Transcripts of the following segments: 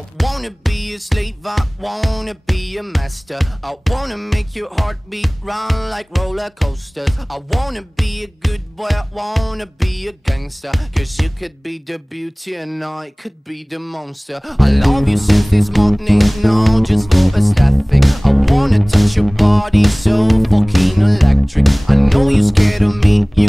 I wanna be a slave, I wanna be a master. I wanna make your heartbeat run like roller coasters. I wanna be a good boy, I wanna be a gangster. Cause you could be the beauty and I could be the monster. I love you since this morning, no, just for aesthetic. I wanna touch your body so fucking electric. I know you're scared of me, you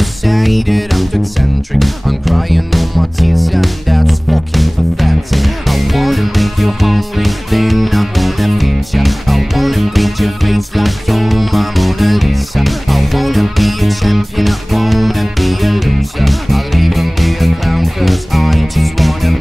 say that I'm too eccentric. I'm crying all my tears and that's fucking pathetic. I wanna make you hungry, then I wanna feed. I wanna paint your face like you're Mona Lisa. I wanna be a champion, I wanna be a loser. I'll even be a I just wanna.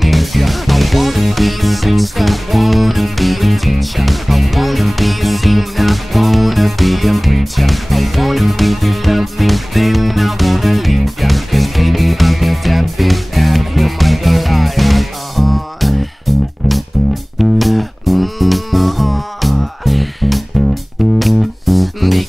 I wanna be a sex I wanna be a teacher. I wanna be a singer,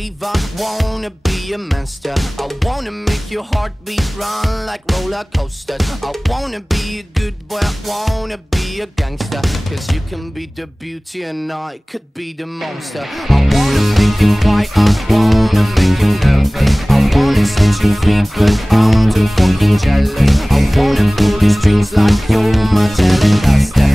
brave, I wanna be a monster. I wanna make your heartbeat run like roller coasters. I wanna be a good boy, I wanna be a gangster. Cause you can be the beauty and I could be the monster. I wanna make you fight. I wanna make you nervous. I wanna set you free, but I'm too fucking jealous. I wanna pull these strings like you're my telecaster.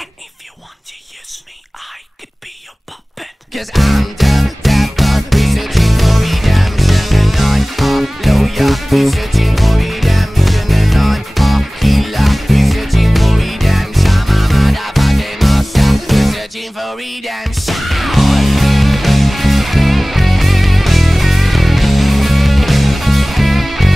And if you want to use me, I could be your puppet. Cause I'm redemption and I'm a lawyer searching for redemption and I'm a searching for redemption, I'm a motherfucking monster searching for redemption.